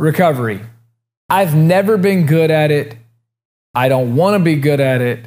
Recovery. I've never been good at it. I don't want to be good at it.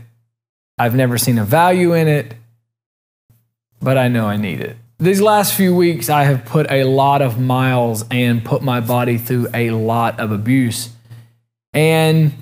I've never seen a value in it, but I know I need it. These last few weeks, I have put a lot of miles and put my body through a lot of abuse. And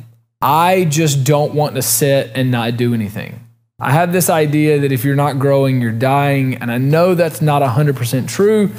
I just don't want to sit and not do anything. I have this idea that if you're not growing, you're dying. And I know that's not 100% true,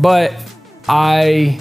but I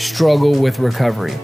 struggle with recovery.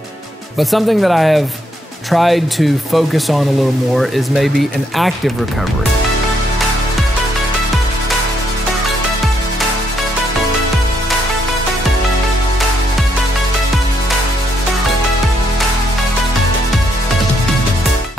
But something that I have tried to focus on a little more is maybe an active recovery.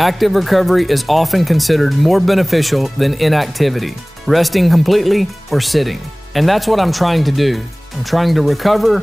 Active recovery is often considered more beneficial than inactivity, resting completely or sitting. And that's what I'm trying to do. I'm trying to recover,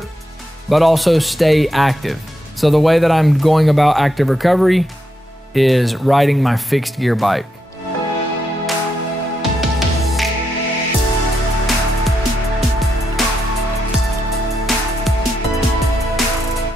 but also stay active. So, the way that I'm going about active recovery is riding my fixed gear bike.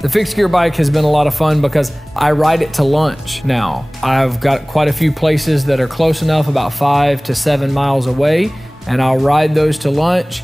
The fixed gear bike has been a lot of fun because I ride it to lunch now. I've got quite a few places that are close enough, about five to seven miles away, and I'll ride those to lunch.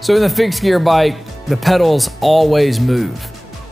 So in the fixed gear bike, the pedals always move.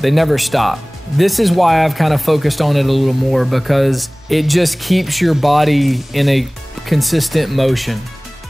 They never stop. This is why I've kind of focused on it a little more because it just keeps your body in a consistent motion.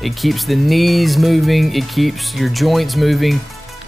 It keeps the knees moving, it keeps your joints moving,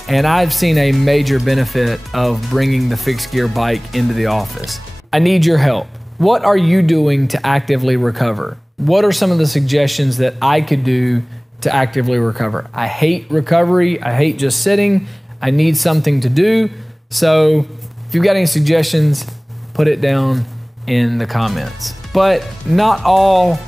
and I've seen a major benefit of bringing the fixed gear bike into the office. I need your help. What are you doing to actively recover? What are some of the suggestions that I could do to actively recover? I hate recovery. I hate just sitting. I need something to do. So if you've got any suggestions, put it down in the comments. But not all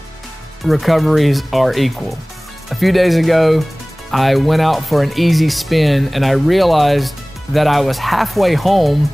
recoveries are equal. A few days ago, I went out for an easy spin and I realized that I was halfway home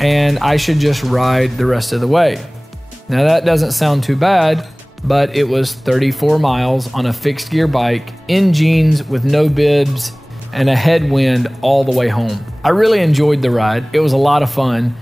and I should just ride the rest of the way. Now, that doesn't sound too bad, but it was 34 miles on a fixed gear bike in jeans with no bibs and a headwind all the way home. I really enjoyed the ride. It was a lot of fun,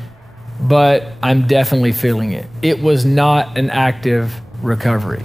but I'm definitely feeling it. It was not an active recovery.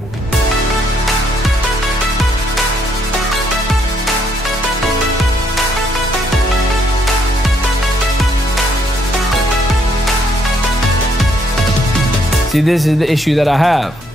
See, this is the issue that I have.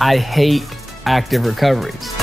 I hate active recoveries.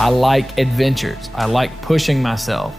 I like adventures. I like pushing myself.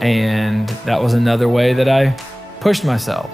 And that was another way that I pushed myself.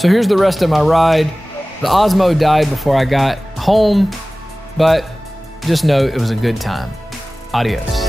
So here's the rest of my ride. The Osmo died before I got home, but just know it was a good time. Adios.